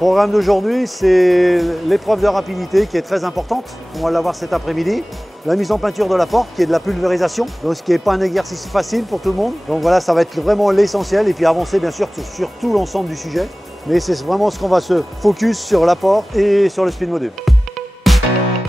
programme d'aujourd'hui, c'est l'épreuve de rapidité qui est très importante. On va l'avoir cet après-midi. La mise en peinture de la porte qui est de la pulvérisation, donc ce qui n'est pas un exercice facile pour tout le monde. Donc voilà, ça va être vraiment l'essentiel et puis avancer bien sûr sur tout l'ensemble du sujet. Mais c'est vraiment ce qu'on va se focus sur la porte et sur le speed module.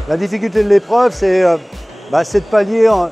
La difficulté de l'épreuve, c'est euh, bah, de pallier euh,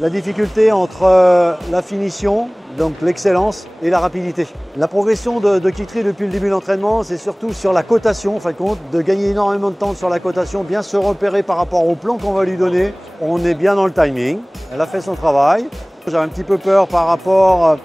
la difficulté entre euh, la finition, donc l'excellence et la rapidité. La progression de, de Kitry depuis le début de l'entraînement, c'est surtout sur la cotation, en fin de compte, de gagner énormément de temps sur la cotation, bien se repérer par rapport au plan qu'on va lui donner. On est bien dans le timing, elle a fait son travail. J'ai un petit peu peur par rapport euh,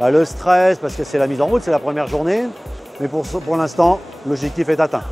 à le stress, parce que c'est la mise en route, c'est la première journée. Mais pour l'instant, l'objectif est atteint.